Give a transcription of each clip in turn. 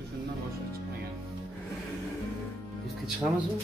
xuddi shundan boshqa chiqmagan liftga chiqamizmi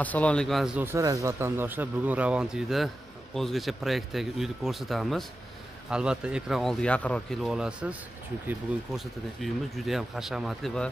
assalomu alaykum aziz do'stlar aziz vatandoshlar. Bugun ravon tvda o'zgacha proyektdagi uyni ko'rsatamiz. Albatta ekran oldiga yaqinroq kelib olasiz chunki bugun ko'rsatadigan uyimiz juda yam hashamatli va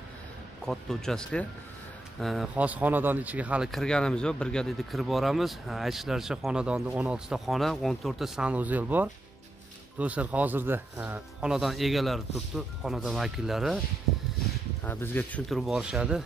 katta uchastka hozir xonadonni ichiga hali kirganimiz yo'q birgalikda kirib boramiz. Aytishlaricha xonadonda o'n oltita xona o'n to'rtta sanuzel bor. Do'stlar hozirda xonadon egalari turibdi xonadon vakillari. Bizga tushuntirib borishadi.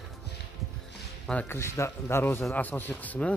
Mana kirish darvozani asosiy qismi.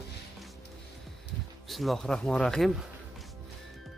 Bismillahi rohmanir rohim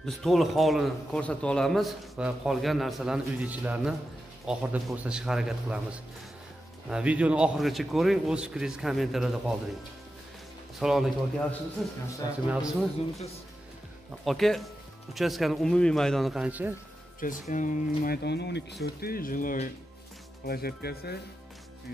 biz to'liq hovlini ko'rsatib olamiz va qolgan narsalarni uyni ichilarini oxirida ko'rsatishga harakat qilamiz. Videoni oxirigacha ko'ring o'z fikringizni kommentariyada qoldiring. Assalomu alaykum aka. Yaxshimisiz? Yaxshimisiz? Aka uchastkani umumiy maydoni qancha? Uchastkani maydoni o'n ikki sotik жилой площадкasi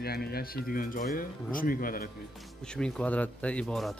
ya'ni yashaydigan joyi uch ming kvadrat metr uch ming kvadratdan iborat.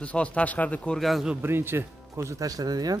Biz hozir tashqarida ko'rganimiz bu birinchi ko'zga tashlanadigan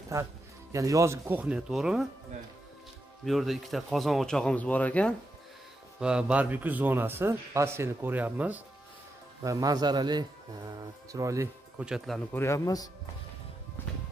ya'ni yozgi kuxня to'g'rimi? Bu yerda ikkita qozon o'chog'imiz bor ekan va barbyuku zonasi. Basseynni ko'ryapmiz va manzarali chiroyli ko'chatlarni ko'ryapmiz.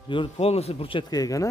Bu yerda полностью burchatga egana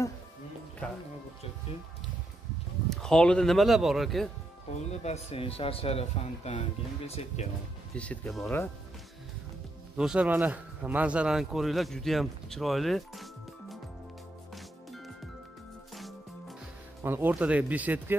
hovlida nimalar bor aka hovlida basseyn sharshara fontan keyin besetka bor. Besetka bor a do'stlar mana manzarani ko'ringlar judayam chiroyli. Mana o'rtadagi besetka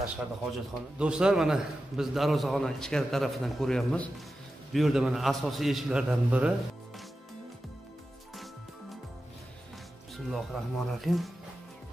tashqarida hojatxona do'stlar mana biz darvozaxona ichkari tarafidan ko'ryapmiz. Bu yerda mana asosiy eshiklardan biri bismillahi rohmanir rohim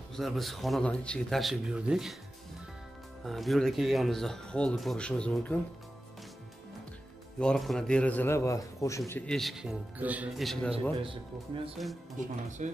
do'stlar biz xonadon ichiga tashrif buyurdik bu yerda kelganimizda holni ko'rishimiz mumkin yoriqqina derazalar va qo'shimcha eshik kirish eshiklari bor kuxnyasi oshxonasi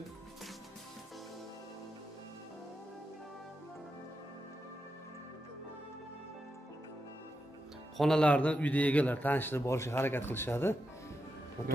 xonalarni uyda egalar tanishtirib borishga harakat qilishadi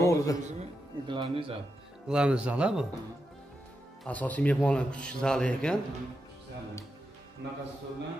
to'g'rida главный zal главный zal bu asosiy mehmonlar kutish zali ekan. Bunaqa stoldan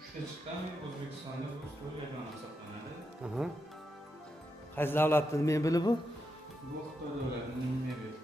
uchta chiqqan o'zbekistonda bu stol yagona hisoblanadi qaysi davlatni mebeli bu bu xitoy davlatining mebel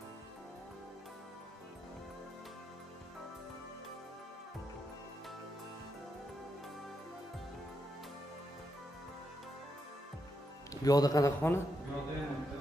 bu yoqda qanaqa xona? Bu yoqda yana bitta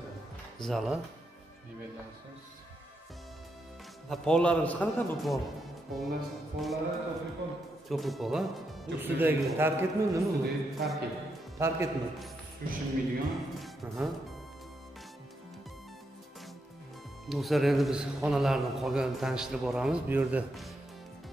zal zali asos pollarimiz qanaqa bu pol? Qo'llari to'plikon cho'qli pol. A ustidagi parketmi nima bu? Parket parketmi tushunmaydigan Aha. do'stlar endi biz xonalarni qolganini tanishtirib boramiz. Bu yerda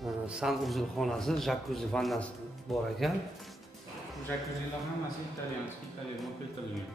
e, sanuzil xonasi jakuzi vannasi bor ekan. Jakuzilar hammasi italyanskiy italyan keltirilgan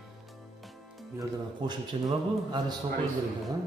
bu yerda qo'shimcha nima bu? Ariston qo'yilgan ekan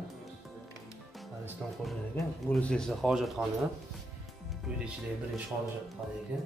ariston qo'yilgan ekan bunisi esa hojatxona uyni ichidagi birinchi hojatxona ekan.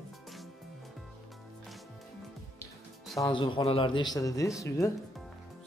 Sanuzil xonalar nechta dedingiz uyda?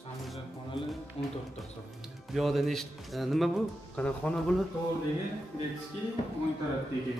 Samuzel xonalar o'n to'rtta hisoblanadi. Bu yoqda nechta e, nima bu? Qanaqa xona bular to'g'ridagi detskiy o'ng tarafdagi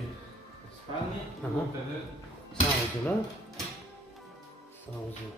spalni o'rtada sanuzil a sanuzil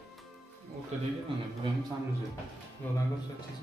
o'rtadagi mana bu ham samuzel bulardan ko'rsatsangiz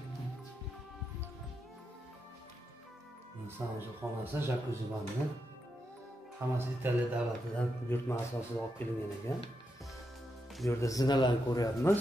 sanuzil xonasi jakuzi vanna hammasi italiya davlatidan buyurtma asosida olib kelingan ekan. Bu yerda zinalarni ko'ryapmiz.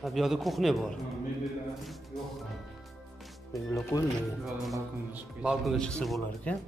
Ha bu yoqda kuxня bor. Mebellar qo'yilmagan balkonga chiqsa bo'lar ekan.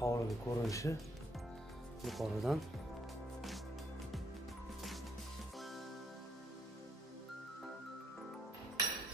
Hovlini ko'rinishi yuqoridan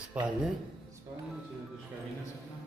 spalni Spalni, ichida dush kabinasi bilan.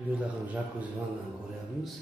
bu yerda ham jakuzi vannani ko'ryapmiz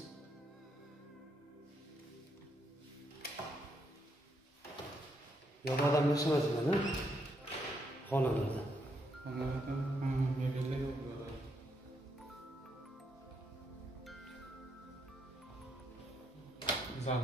yo'q odam yashamaydi mana xonalarda Xonalarda ham mebellar Zal.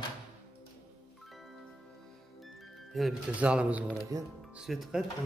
yana bitta zalimiz bor ekan. Svet qayerda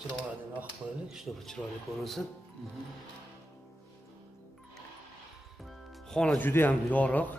chiroyli oqib qo'yaylik чтобы chiroyli ko'rinsin. Xona juda ham yorug'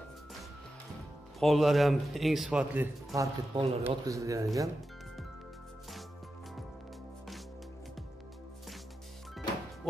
pollari ham eng sifatli parket pollar yotqizilgan ekan.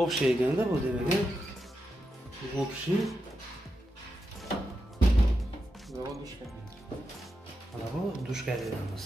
Общий ekanda bu demak bu общий Buyoqda dush kabinasi. mana bu dush kabinamiz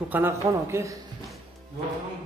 bu qanaqa xona aka Bu ham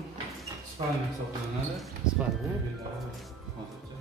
spalni hisoblanadi. spalni Mebellari hozircha.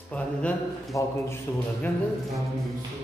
spalnidan balkon tushsa bo'lar ekanda Balkon yuksi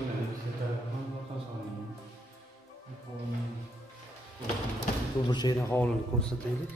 bu burchakda hovlini ko'rsataylik.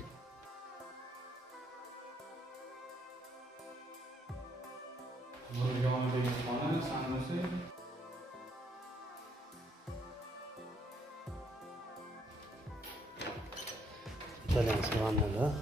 Italyanskiy vannalar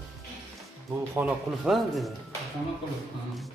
bu xona qulf a demak xona qilib.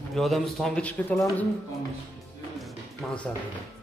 bu yoqda biz tomga chiqib keta olamizmi Tomga chiqib ketsa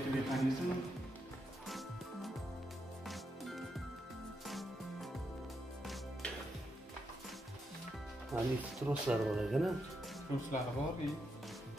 mansardaga Bu yoqda lift mexanizmi. Ha, lift troslari bor ekan a. Truslari bor,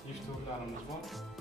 lift yo'llarimiz bor.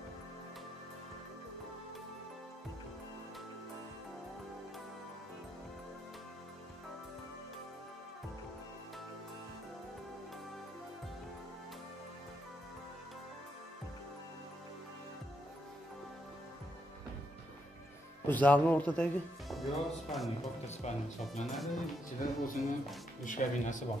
Bu zalni o'rtadagi Yo, spalni, katta spalni hisoblanadi. Ichida o'zini dush kabinasi bor.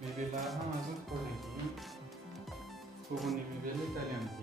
Mebellari hammasi. Kug'unni mebeli italyaniki.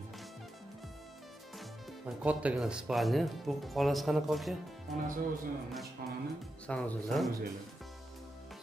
mana kattagina spalni bu xonasi qanaqa aka Xonasi o'zi mashxonani sanuzilda o'zeli.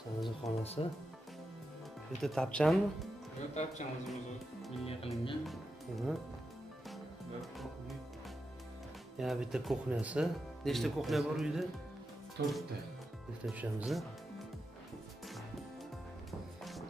sanuzi xonasi yerda tapchanmi Bu tapchan o'zimiz qilingan. Yana bitta kuxnyasi nechta kuxnya bor uyda To'rtta. bitta tushamiz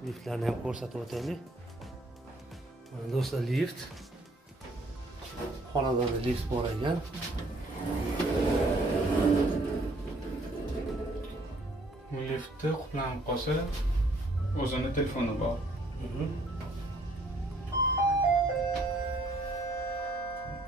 liftlarni ham ko'rsatib o'taylik mana do'stlar lift. Xonadonda lift bor ekan Liftda qullanib qolsa, o'zini telefoni bor.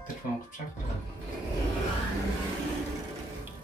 Telefon qilib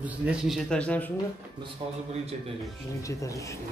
biz nechinchi etajdamiz shunda Biz hozir birinchi etajga tushdik. birinchi etajga tushdik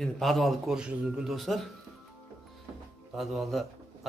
endi podvalni ko'rishingiz mumkin do'stlar. Podvalda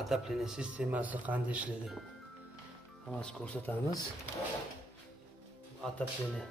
отопление sistemasi qanday ishlaydi? Hammasini ko'rsatamiz. Отопление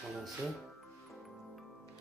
xonasi.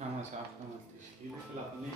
Hammasi avtomat ishlaydi klapli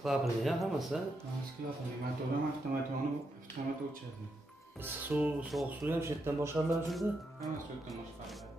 klapli hammasi. Hammasi klapli motor ham avtomat yonib avtomat o'chadi issiq suv sovuq suv ham shu yerdan boshqariladi shunda hammasi o'tdan boshqariladi.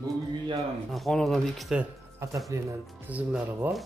Bu uy yarim Ha, xonadonda ikkita отопление tizimlari bor.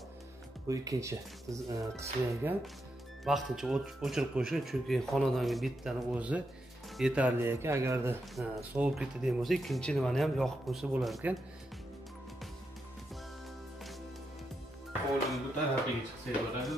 Bu ikkinchi e, qismi ekan. Vaqtincha o'ch- o'chirib qo'yishgan chunki xonadonga bittani o'zi yetarli ekan. Agarda e, sovib ketadigan bo'lsa ikkinchi nimani ham yoqib qo'ysa bo'lar ekan. Bu tarafiga chiqsak bo'ladi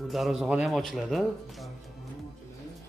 bu darvozaxona ham ochiladi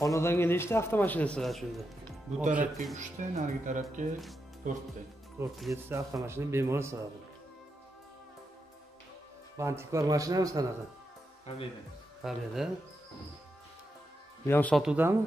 xonadonga nechta avtomashina sig'adi shunda bu tarafga uchta narigi tarafga to'rtta. To'rtta yettita avtomashina bemalol sig'adi. Bu antikvar mashinamiz qanaqa? Qabila qabiyada bu ham sotuvdami?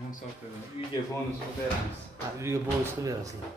Ham sotadi uyga bonus olib beramiz uyga bonus qilib berasizlar.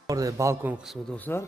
Yuqorida balkon qismi do'stlar.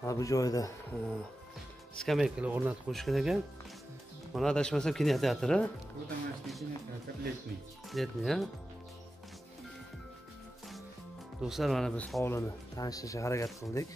Mana bu joyda e, skameykalar o'rnatib qo'yishgan ekan mana adashmasam kinoteatr a bu domashniy letniy letniy a do'stlar mana biz hovlini tanishtirishga harakat qildik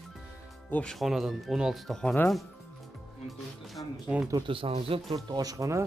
общий xonadan o'n oltita xona o'n to'rtta sanduq o'n to'rtta sanuzil oshxona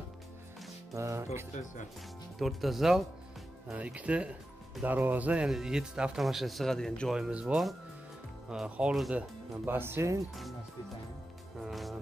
e, to'rttasi to'rtta zal e, ikkita darvoza ya'ni yettita avtomashina sig'adigan joyimiz bor e, hovlida basseyn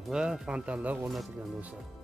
va e, fontanlar o'rnatilgan do'stlar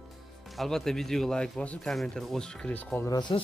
albatta videoga layk bosib kommentariyada o'z fikringizni qoldirasiz.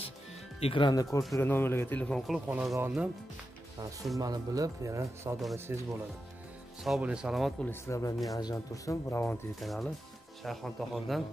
Ekranda ko'rib turgan nomerlarga telefon qilib xonadonni summani bilib yana savdolashingiz bo'ladi. Sog' bo'ling salomat bo'ling. Sizlar bilan men ajdon tursun ravon tv kanali. Shayxon tohirdan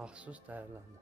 maxsus tayyorlandi